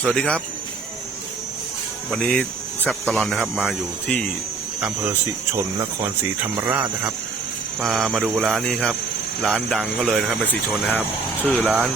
สวัสดีครับ วันนี้แซบตลอนนะครับ มาอยู่ที่อำเภอสิชนนครศรีธรรมราชนะครับ มามาดูร้านนี้ครับ ร้านดังก็เลยนะครับเป็นสีชนนะครับ ชื่อร้าน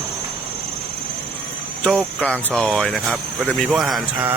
โจ๊กกลางซอยนะครับ ก็จะมีพวกอาหารเช้า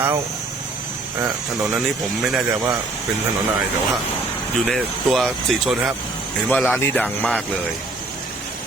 นะถนนนั้นนี้ผมไม่แน่ใจว่าเป็นถนนอะไรแต่ว่า อยู่ในตัวสีชนครับ เห็นว่าร้านนี้ดังมากเลย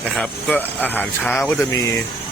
นะครับ ก็อาหารเช้าก็จะมี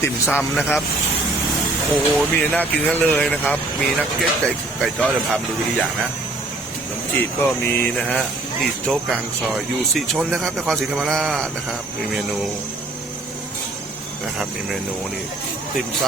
ติ่มซำนะครับ โอ้โหมีน่ากินกันเลยนะครับ มีนักเก็ตไก่ไก่จ้อจะพามาดูทีละอย่างนะขนมจีบก็มีนะฮะนี่โจ๊กกลางซอยอยู่สีชนนะครับนครศรีธรรมราชนะครับ มีเมนูนะครับ มีเมนูนี่ติ่มซ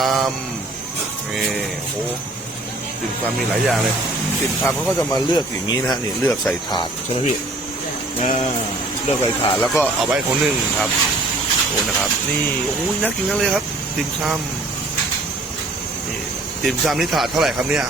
ำนี่โอ้โหติ่มซำมีหลายอย่างเลยติ่มซำเขาก็จะมาเลือกอย่างนี้นะฮะนี่เลือกใส่ถาดใช่ไหมพี่อ่าเลือกใส่ถาดแล้วก็เอาไว้คนหนึ่งครับโอ้นะครับ นี่โอ้ยน่ากินกันเลยครับ ติ่มซำ ติ่มซำนี่ถาดเท่าไหร่ครับเนี่ย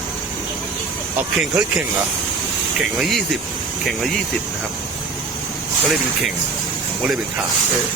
เอาเข่งเขาเรียกเข่งเหรอเข่งละยี่สิบเข่งละยี่สิบนะครับ ก็เลยเป็นเข่งผมก็เลยเป็นถาดเออ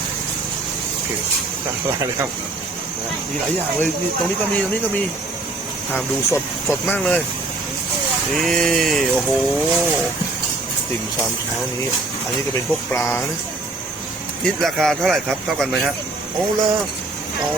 เข่งตามร้านเลยครับมีหลายอย่างเลยนี่ตรงนี้ก็มีตรงนี้ก็มีทามดูสดสดมากเลยนี่โอ้โหติ่มซำเช้านี้ อันนี้ก็เป็นพวกปลานะนี่ราคาเท่าไหร่ครับเท่ากันไหมฮะโอ้เลอโอ้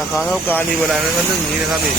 ราคาเท่ากันนี่เวลานั้นก็นึ่งอย่างนี้นะครับนี่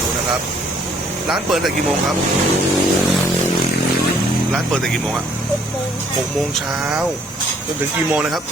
ดูนะครับ ร้านเปิดแต่กี่โมงครับ ร้านเปิดแต่กี่โมงอะหกโมงเช้าจนถึงกี่โมงนะครับ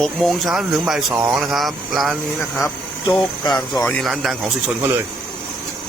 หกโมงเช้าจนถึงบ่ายสองนะครับ ร้านนี้นะครับ โจ๊กกลางซอยนี่ร้านดังของสิชนเขาเลย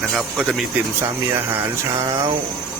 นะครับ ก็จะมีติ่มซำมีอาหารเช้า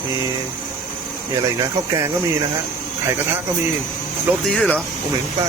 มีมีอะไรอีกนะข้าวแกงก็มีนะฮะไข่กระทะก็มีโรตีด้วยเหรอผมเห็นข้างใต้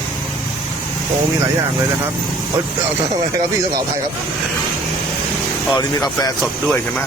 โอ้มีหลายอย่างเลยนะครับเอ้ยเอาทำไมครับพี่ต้องขออภัยครับอ๋อนี่มีกาแฟสดด้วยใช่ไหม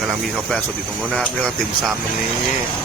กำลังมีกาแฟสดอยู่ตรงโน้นนะครับเรียกว่าติ่มซำตรงนี้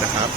นะครับ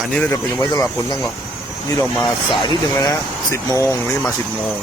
อันนี้เราจะเป็นไว้สำหรับคนตั้งหรอกนี่เรามาสายที่หนึ่งแล้วนะสิบโมงนี่มาสิบโมง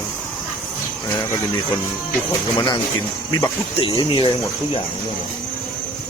นะฮะก็จะมีคนผู้คนก็มานั่งกิน มีบักกุฏิมีอะไรหมดทุกอย่างเนี่ยหมด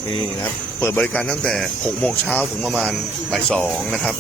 นี่นะครับ เปิดบริการตั้งแต่หกโมงเช้าถึงประมาณบ่ายสองนะครับ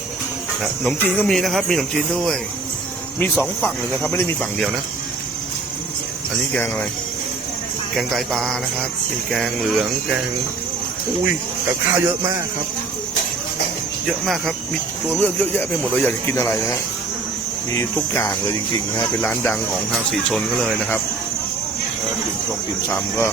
นะขนมจีนก็มีนะครับ มีขนมจีนด้วย มีสองฝั่งเลยนะครับ ไม่ได้มีฝั่งเดียวนะ อันนี้แกงอะไร แกงไตปลานะครับ มีแกงเหลือง แกง อุ้ยกับข้าวเยอะมากครับ เยอะมากครับ มีตัวเลือกเยอะแยะไปหมดเลยอยากจะกินอะไรนะฮะ มีทุกอย่างเลยจริงๆนะฮะเป็นร้านดังของทางสีชนก็เลยนะครับเอ่อติ่มซงติ่มซำก็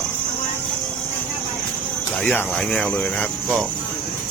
หลายอย่างหลายแนวเลยนะครับ ก็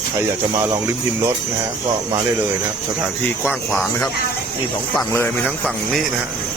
ใครอยากจะมาลองลิ้มทิมรสนะฮะก็มาได้เลยนะครับ สถานที่กว้างขวางนะครับ มีสองฝั่งเลยมีทั้งฝั่งนี้นะฮะนี่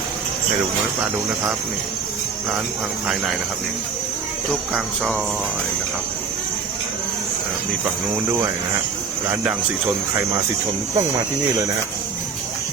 ให้ดูมาดูนะครับนี่ร้านทางภายในนะครับนี่โจ๊กกลางซอยนะครับมีฝั่งนู้นด้วยนะฮะร้านดังสีชนใครมาสีชนต้องมาที่นี่เลยนะฮะ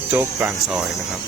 โจ๊กกลางซอยนะครับ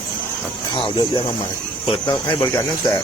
กับข้าวเยอะแยะมากมายเปิดให้บริการตั้งแต่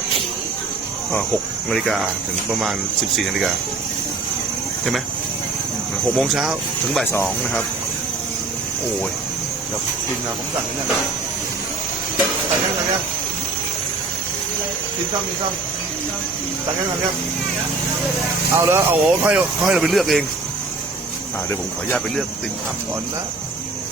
หกนาฬิกาถึงประมาณสิบสี่นาฬิกาใช่ไหมหกโมงเช้าถึงบ่ายสองนะครับ โอ้ย เดี๋ยวกินนะผมสั่งนี่นะสั่งยังสั่งยังกินซ้ำกินซ้ำสั่งยังสั่งยังเอาแล้วเอาโอ้ให้ให้เราไปเลือกเองอ่าเดี๋ยวผมขออนุญาตไปเลือกติ่มซำก่อนนะ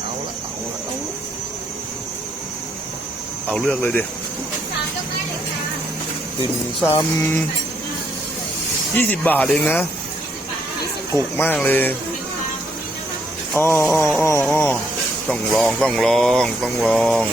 เอาละเอาละเอาละเอาเลือกเลยเดี๋ยวติ่มซำยี่สิบบาทเองนะถูกมากเลยอ๋ออ๋ออ๋อ ต้องลองต้องลองต้องลอง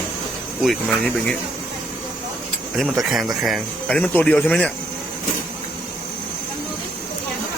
อุ้ยทำไมนี้เป็นงี้ อันนี้มันตะแคงตะแคง อันนี้มันตัวเดียวใช่ไหมเนี่ย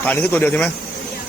อันนี้คือตัวเดียวใช่ไหม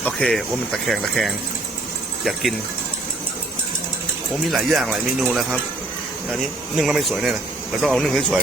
โอเคว่ามันตะแคงตะแคง อยากกินโอ้มีหลายอย่างหลายเมนูแล้วครับ อันนี้นึ่งแล้วไม่สวยเนี่ยนะเราต้องเอานึ่งให้สวย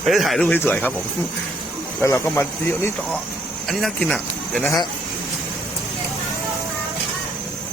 ไปถ่ายรูปให้สวยครับผม แล้วเราก็มาที่อันนี้ต่อ อันนี้น่ากินอะ เดี๋ยวนะฮะ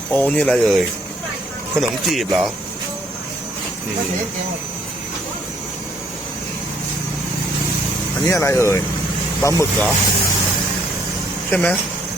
โอ้นี่อะไรเอ่ย ขนมจีบเหรอ นี่อันนี้อะไรเอ่ยปลาหมึกเหรอ ใช่ไหม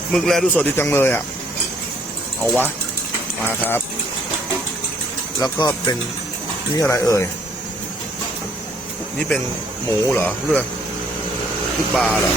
หมึกแลดูสดดีจังเลยอะ เอาวะ มาครับ แล้วก็เป็นนี่อะไรเอ่ย นี่เป็นหมูเหรอเรื่องที่ปลาเหรอ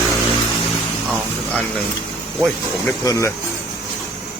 เอาอันหนึ่งโอ้ย ผมได้เพลินเลย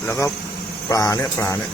แล้วก็ปลาเนี่ยปลาเนี่ย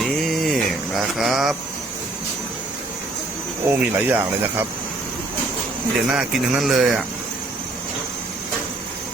นี่นะครับ โอ้มีหลายอย่างเลยนะครับเดี๋ยวน่ากินทั้งนั้นเลยอะ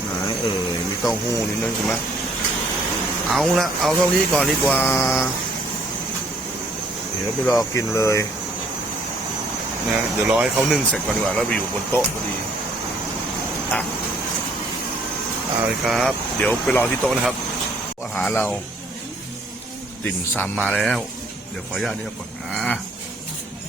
ไหนเอ่ยมีเต้าหู้นิดนึงใช่ไหมเอาละเอาเท่านี้ก่อนดีกว่า เดี๋ยวไปรอกินเลยนะเดี๋ยวรอให้เขานึ่งเสร็จก่อนดีกว่าแล้วไปอยู่บนโต๊ะพอดีอะเอาเลยครับ เดี๋ยวไปรอที่โต๊ะนะครับ อาหารเรา ติ่มซำมาแล้ว เดี๋ยวขออนุญาตนี่ก่อนอ่า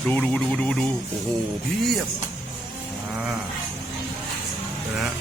ดูดูดูดูดูโอ้โหเพียบอ่านะฮะ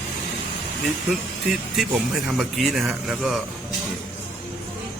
นี่เพิ่งที่ที่ผมให้ทำเมื่อกี้นะฮะ แล้วก็นี่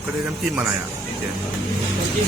ก็ได้น้ำจิ้มอะไรอะนี่เดี๋ยวจิ้ม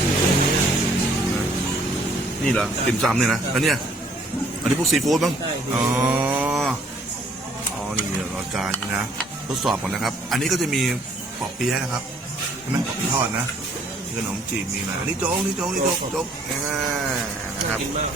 นี่เหรอติ่มซำเนี่ยนะแล้วเนี่ยอันนี้พวกซีฟู้ดบ้างใช่อ๋ออ๋อนี่เดี๋ยวรอจานนี่นะทดสอบก่อนนะครับ อันนี้ก็จะมีปอกเปี๊ยะนะครับใช่ไหมปอกเปี๊ยะทอดนะมี ขนมจีบมีอะไรอันนี้โจ๊กนี่โจ๊กนี่โจ๊กโจ๊กอ่านะครับกินมาก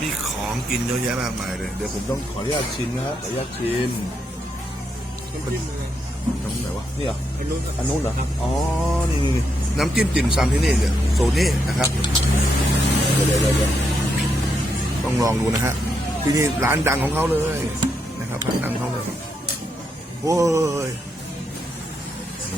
มีของกินเยอะแยะมากมายเลย เดี๋ยวผมต้องขออนุญาตชิมนะครับขออนุญาตชิมน้ำจิ้มยังไงน้ำไหนวะนี่เหรออันนู้นอันนู้นเหรออ๋อนี่นี่นี่น้ำจิ้มติ่มซำที่นี่เนี่ยสูตรนี้นะครับเดี๋ยวเดี๋ยวเดี๋ยวเดี๋ยวต้องลองดูนะฮะที่นี่ร้านดังของเขาเลยนะครับร้านดังของเขาเลยโอ้ย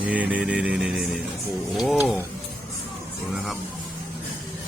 นี่นี่นี่นี่นี่นี่นี่โอ้โห ดูนะครับ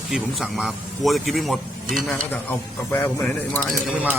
ที่ผมสั่งมากลัวจะกินไม่หมดนี่แม่ก็จะเอากาแฟผมไปไหนเนี่ยมายังไม่มา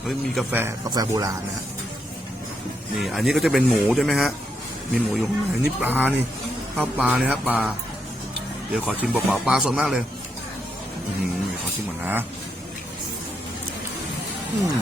เฮ้ยมีกาแฟกาแฟโบราณนะฮะนี่ อันนี้ก็จะเป็นหมูใช่ไหมฮะ มีหมูอยู่ข้างในนี่ปลานี่ข้าวปลาเนี่ยครับปลา เดี๋ยวขอชิมเปล่าๆปลาสดมากเลย อืมขอชิมก่อนนะอืม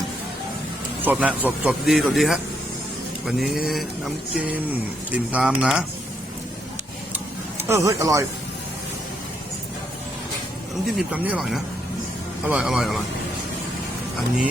สดนะสดสดดีสดดีฮะวันนี้น้ำจิ้มติ่มซำนะ ออเฮ้ยอร่อยน้ำจิ้มติ่มซำนี่อร่อยนะอร่อยอร่อยอร่อยอันนี้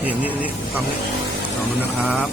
นี่อันนี้อันนี้ทำนี่ลองดูนะครับ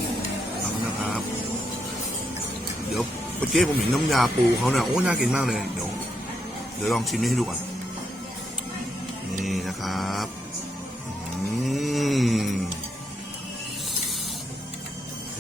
ลองดูนะครับ เดี๋ยวเมื่อกี้ผมเห็นน้ำยาปูเขาเนี่ยโอ้น่ากินมากเลยเดี๋ยวเดี๋ยวลองชิมนี่ให้ดูก่อนนี่นะครับอืม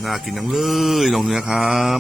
น่ากินจังเลยลองดูนะครับ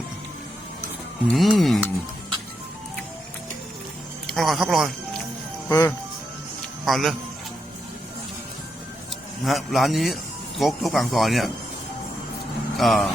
อืม อร่อยครับอร่อยเออผ่านเลยนะฮะร้านนี้โก๊กทุกกลางซอยเนี่ยเอ่อ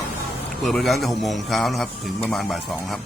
เปิดบริการตั้งแต่หกโมงเช้านะครับ ถึงประมาณบ่ายสองครับ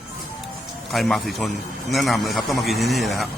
ใครมาสีชนแนะนำเลยครับต้องมากินที่นี่นะครับ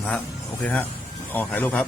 นะฮะโอเคฮะออกถ่ายรูปครับ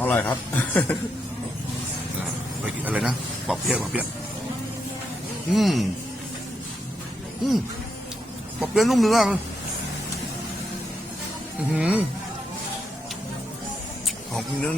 อร่อยครับไปกินอะไรนะปอบเปี๊ยะปอบเปี๊ยะอืมอืมปอบเปี๊ยะนุ่มเนื้อเลย อือหือของกินเรื่อ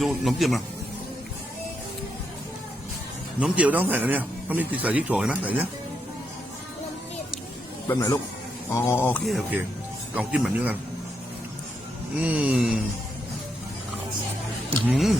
ดูขนมจีบอะขนมจีบต้องใส่อะไรเนี่ยต้องมีติดใส่ยิกโฉยไหมใส่เนี่ยแบบไหนลูกอ๋อโอเคโอเคลองจิ้มแบบนี้กันอืมอืม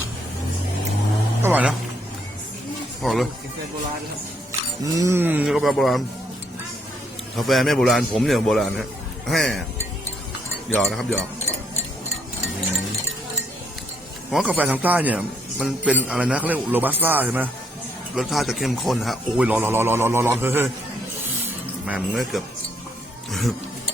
อร่อยนะอร่อยเลยอืมกาแฟโบราณกาแฟไม่โบราณผมเนี่ยโบราณนะ แฮ่หยอกนะครับหยอกอืมเพราะว่ากาแฟทางใต้เนี่ย มันเป็นอะไรนะเขาเรียกโรบัสต้าใช่ไหมรสชาติจะเข้มข้นนะฮะโอ้ยร้อนร้อนร้อนร้อนร้อนร้อนเฮ้ยแม่มึงเอ้ยเกือบ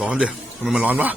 ร้อนเดี๋ยทำไมมันร้อนวะ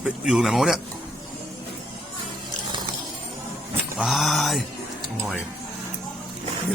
ไปอยู่ไหนมาวะเนี่ยว้ายอร่อย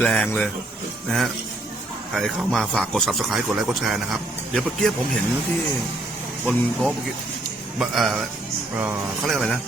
แรงเลยนะฮะ รเข้ามาฝากกด subscribe กดไลค์กดแชร์นะครับ เดี๋ยวเมื่อกี้ผมเห็นที่บนโต๊ะเมื่อกี้เอ่อเอ่อเขาเรียกอะไรนะ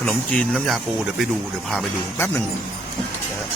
ขนมจีนน้ำยาปูเดี๋ยวไปดูเดี๋ยวพาไปดูแป๊บหนึ่งนะฮะ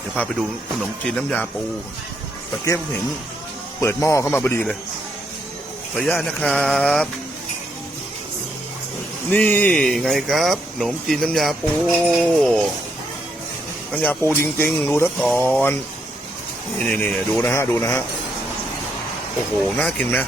เดี๋ยวพาไปดูขนมจีนน้ำยาปูเมื่อกี้ผมเห็นเปิดหม้อเข้ามาพอดีเลยขออนุญาตนะครับ นี่ไงครับขนมจีนน้ำยาปูน้ำยาปูจริง ๆ ดูซะก่อน นี่นี่ดูนะฮะดูนะฮะโอ้โหน่ากินไหม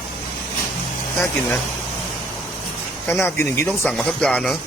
น่ากินนะถ้าน่ากินอย่างนี้ต้องสั่งมาสักจานเนาะ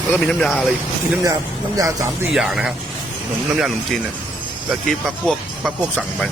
แล้วก็มีน้ำยาอะไรมีน้ำยา น้ำยาสามสี่อย่างนะครับขนมน้ำยาขนมจีนเนี่ยตะกี้ปักพวกปักพวกสั่งไป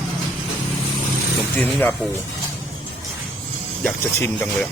ขนมจีนน้ำยาปู อยากจะชิมจังเลย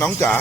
น้องจ๋า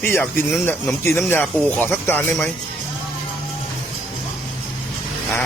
พี่อยากกินน้ำขนมจีนน้ำยาปูขอสักจานได้ไหม อ่า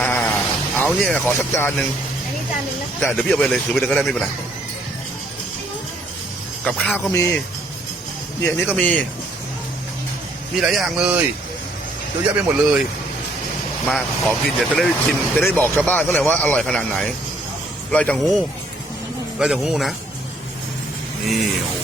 เอาเนี่ยขอสักจานหนึ่งอันนี้จานหนึ่งนะคะจ้าเดี๋ยวพี่เอาไปเลยถือไปเลยก็ได้ไม่เป็นไรกับข้าวก็มี เนี่ยอันนี้ก็มี มีหลายอย่างเลยเยอะแยะไปหมดเลย มาขอกินเดี๋ยวจะได้ชิมจะได้บอกชาวบ้านเขาหน่อยว่าอร่อยขนาดไหนอร่อยจังหูอร่อยจังหูนะนี่โอ้โห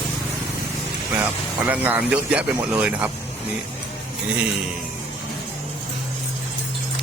นะครับพนักงานเยอะแยะไปหมดเลยนะครับ นี่นี่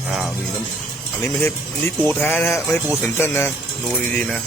อ้าวมีน้ำอันนี้ไม่ใช่อันนี้ปูแท้นะฮะไม่ใช่ปูเซนเติ้ลนะดูดีๆนะ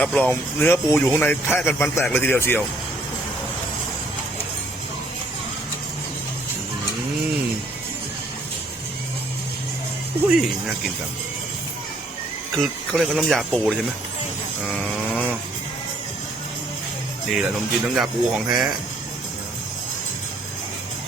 รับรองเนื้อปูอยู่ข้างในแทะกันฟันแตกเลยทีเดียวเชียวอืมอุ้ยน่ากินจังคือเขาเรียกว่าน้ำยาปูเลยใช่ไหมอ๋อ นี่แหละขนมจีนน้ำยาปูของแท้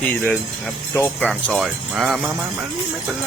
ที่เดินครับโจ๊กกลางซอย มามามามานี่ไม่เป็นไร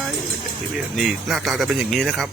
นี่หน้าตาจะเป็นอย่างนี้นะครับ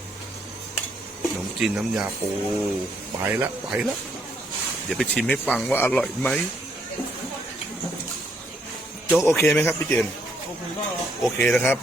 ขนมจีนน้ำยาปูไปละไปละเดี๋ยวไปชิมให้ฟังว่าอร่อยไหมโจ๊กโอเคไหมครับพี่เจนโอเคก็โอเคนะครับ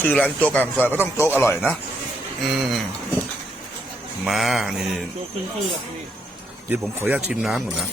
ชื่อร้านโจ๊กกลางซอยก็ต้องโจ๊กอร่อยนะอืมมานี่โจ๊กขึ้นชื่อแบบนี้เดี๋ยวผมขออนุญาตชิมน้ำก่อนนะ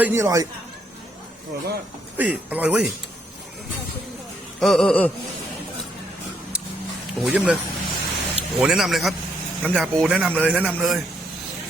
ฮ้ยนี่อร่อยอร่อยมากเฮ้ยอร่อยเว้ยเออเออเออโอ้โหเยี่ยมเลยโอ้โหแนะนำเลยครับ น้ำยาปูแนะนำเลย แนะนำเลย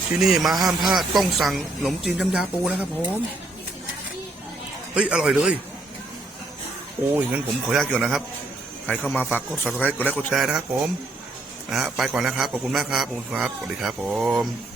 ที่นี่มาห้ามพลาดต้องสั่งขนมจีนน้ำยาปูนะครับผมเฮ้ยอร่อยเลย โอ้ยงั้นผมขออนุญาตก่อนนะครับใครเข้ามาฝากกด subscribe กดไลค์กดแชร์นะครับผมนะฮะไปก่อนนะครับขอบคุณมากครับขอบคุณครับสวัสดีครับผม